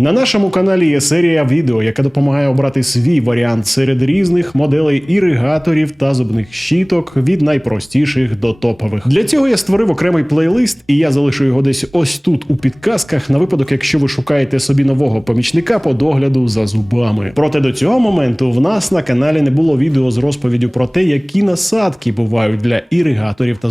На нашому каналі є серія відео, яка допомагає обрати свій варіант серед різних моделей іригаторів та зубних щіток від найпростіших до топових. Для цього я створив окремий плейлист, і я залишу його десь ось тут у підказках на випадок, якщо ви шукаєте собі нового помічника по догляду за зубами. Проте до цього моменту в нас на каналі не було відео з розповіддю про те, які насадки бувають для іригаторів та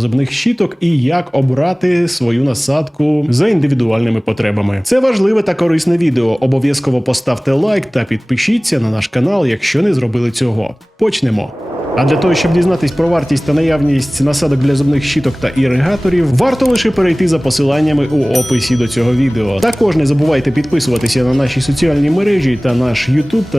зубних щіток, і як обрати свою насадку за індивідуальними потребами. Це важливе та корисне відео. Обов'язково поставте лайк та підпишіться на наш канал, якщо не зробили цього. Почнемо. А для того, щоб дізнатись про вартість та наявність насадок для зубних щіток та іригаторів, варто лише перейти за посиланнями у описі до цього відео. Також не забувайте підписуватися на наші соціальні мережі та наш YouTube та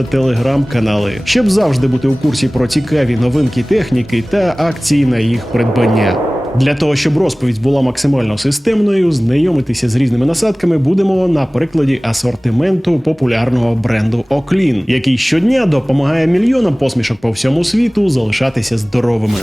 Telegram канали, щоб завжди бути у курсі про цікаві новинки техніки та акції на їх придбання. Для того, щоб розповідь була максимально системною, знайомитися з різними насадками будемо на прикладі асортименту популярного бренду Оклін, який щодня допомагає мільйонам посмішок по всьому світу залишатися здоровими.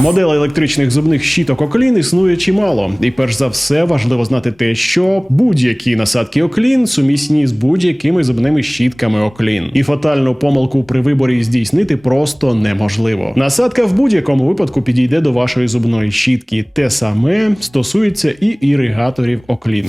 Моделей електричних зубних щіток Оклін існує чимало, і перш за все важливо знати те, що будь-які насадки Оклін сумісні з будь-якими зубними щітками Оклін, і фатальну помилку при виборі здійснити просто неможливо. Насадка в будь-якому випадку підійде до вашої зубної щітки. Те саме стосується і іригаторів Оклін.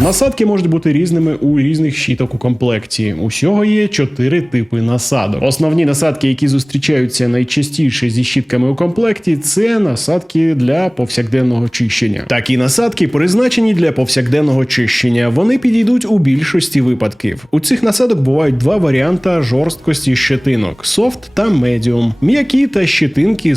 Насадки можуть бути різними у різних щіток у комплекті. Усього є чотири типи насадок. Основні насадки, які зустрічаються найчастіше зі щітками у комплекті, це насадки для повсякденного чищення. Такі насадки призначені для повсякденного чищення. Вони підійдуть у більшості випадків. У цих насадок бувають два варіанти жорсткості щетинок: софт та медіум, м'які та щетинки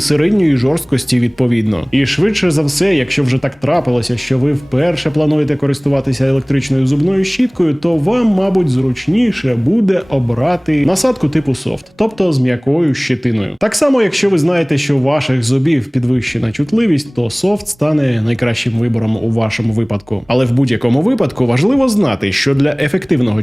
середньої жорсткості відповідно. І швидше за все, якщо вже так трапилося, що ви вперше плануєте користуватися електричною зубною щіткою, то вам, мабуть, зручніше буде обрати насадку типу софт, тобто з м'якою щетиною. Так само, якщо ви знаєте, що ваших зубів підвищена чутливість, то софт стане найкращим вибором у вашому випадку. Але в будь-якому випадку важливо знати, що для ефективного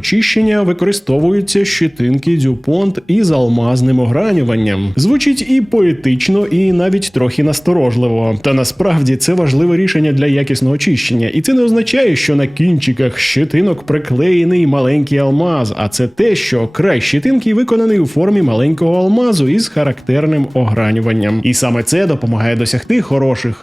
чищення використовуються щетинки DuPont із алмазним огранюванням. Звучить і поетично, і навіть трохи насторожливо. Та насправді це важливе рішення для якісного чищення, і це не означає, що на кінчиках щетинок приклеєний маленький алмаз, а це те, що край щетинки виконаний у формі маленького алмазу із характерним огранюванням. І саме це допомагає досягти хороших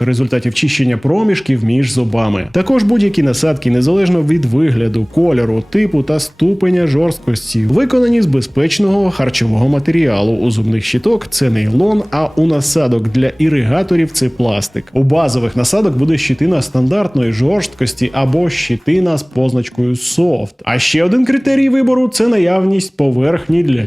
результатів чищення проміжків між зубами. Також будь-які насадки, незалежно від вигляду, кольору, типу та ступеня жорсткості, виконані з безпечного харчового матеріалу. У зубних щиток це нейлон, а у насадок для іригаторів це пластик. У базових насадок буде щитина стандартної жорсткості або щитина з позначкою софт. А ще один критерій вибору це наявність поверхні для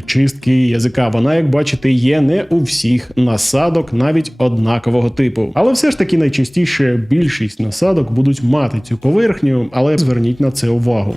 чистки язика. Вона, як бачите, є не у всіх насадок, навіть однакового типу. Але все ж таки найчастіше більшість насадок будуть мати цю поверхню, але зверніть на це увагу.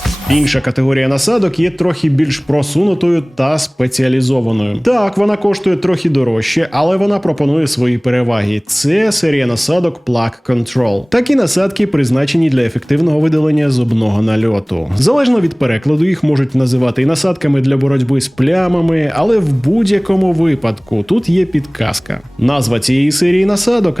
Інша категорія насадок є трохи більш просунутою та спеціалізованою. Так, вона коштує трохи дорожче, але вона пропонує свої переваги. Це серія насадок Plug Control. Такі насадки призначені для ефективного видалення зубного нальоту. Залежно від перекладу, їх можуть називати і насадками для боротьби з плямами, але в будь-якому випадку тут є підказка. Назва цієї серії насадок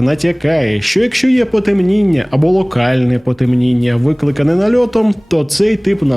натякає, що якщо є потемніння або локальне потемніння, викликане нальотом, то цей тип насадок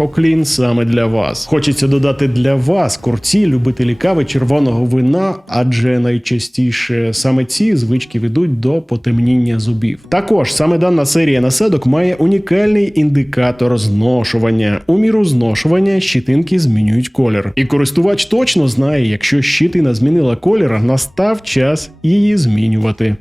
оклін саме для вас. Хочеться додати для вас, курці, любителі кави червоного вина, адже найчастіше саме ці звички ведуть до потемніння зубів. Також саме дана серія насадок має унікальний індикатор зношування. У міру зношування щитинки змінюють колір. І користувач точно знає, якщо щитина змінила колір, настав час її змінювати.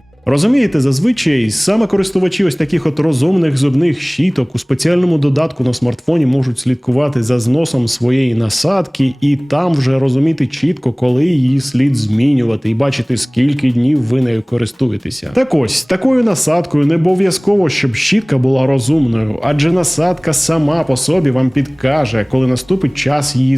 Розумієте, зазвичай саме користувачі ось таких от розумних зубних щіток у спеціальному додатку на смартфоні можуть слідкувати за зносом своєї насадки і там вже розуміти чітко, коли її слід змінювати, і бачити, скільки днів ви нею користуєтеся. Так ось такою насадкою не обов'язково, щоб щітка була розумною, адже насадка сама по собі вам підкаже, коли наступить час її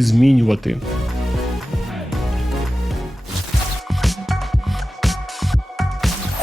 змінювати.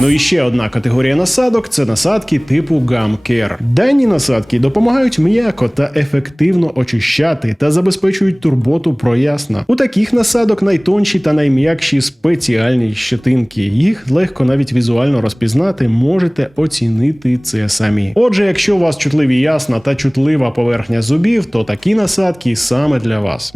Ну і ще одна категорія насадок це насадки типу GumCare. Дані насадки допомагають м'яко та ефективно очищати та забезпечують турботу про ясна. У таких насадок найтонші та найм'якші спеціальні щетинки. Їх легко навіть візуально розпізнати, можете оцінити це самі. Отже, якщо у вас чутливі ясна та чутлива поверхня зубів, то такі насадки саме для вас.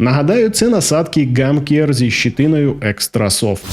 Нагадаю, це насадки GumCare зі щитиною Extra Soft.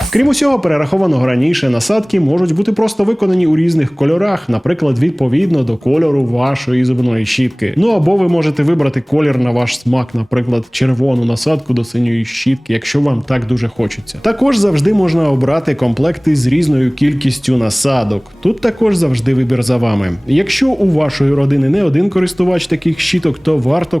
Крім усього, перерахованого раніше насадки можуть бути просто виконані у різних кольорах, наприклад, відповідно до кольору вашої зубної щітки. Ну або ви можете вибрати колір на ваш смак, наприклад, червону насадку до синьої щітки, якщо вам так дуже хочеться. Також завжди можна обрати комплекти з різною кількістю насадок. Тут також завжди вибір за вами. Якщо у вашої родини не один користувач таких щіток, то варто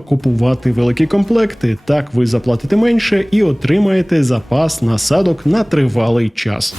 купувати великі комплекти. Так ви заплатите менше і отримаєте запас насадок на тривалий час.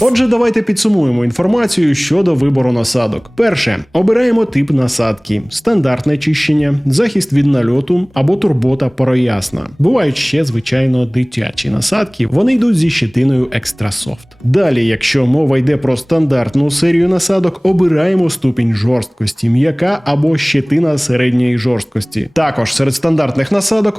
Отже, давайте підсумуємо інформацію щодо вибору насадок. Перше, обираємо тип насадки: стандартне чищення, захист від нальоту або турбота пороясна. Бувають ще, звичайно, дитячі насадки, вони йдуть зі щитиною Soft. Далі, якщо мова йде про стандартну серію насадок, обираємо ступінь жорсткості, м'яка або щетина середньої жорсткості. Також серед стандартних насадок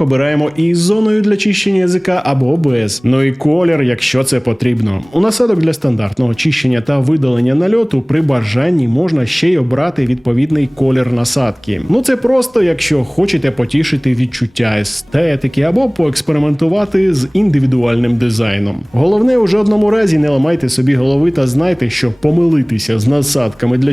обираємо і зоною для чищення язика або без. Ну і колір, якщо це потрібно. У насадок для стандартного чищення та видалення нальоту при бажанні можна ще й обрати відповідний колір насадки. Ну це просто, якщо хочете потішити відчуття естетики або поекспериментувати з індивідуальним дизайном. Головне у жодному разі не ламайте собі голови та знайте, що помилитися з насадками для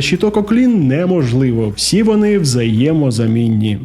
щиток оклін неможливо. Всі вони взаємозамінні.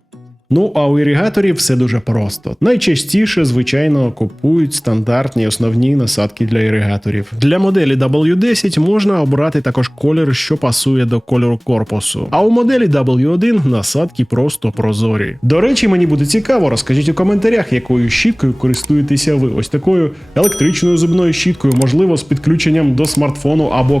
Ну а у ірігаторів все дуже просто. Найчастіше, звичайно, купують стандартні основні насадки для іригаторів. Для моделі W10 можна обрати також колір, що пасує до кольору корпусу. А у моделі W1 насадки просто прозорі. До речі, мені буде цікаво, розкажіть у коментарях, якою щіткою користуєтеся ви. Ось такою електричною зубною щіткою, можливо, з підключенням до смартфону або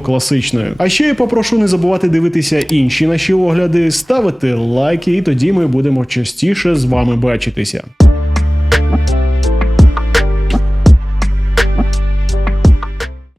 класичною. А ще я попрошу не забувати дивитися інші наші огляди, ставити лайки, і тоді ми будемо частіше з вами бачитися.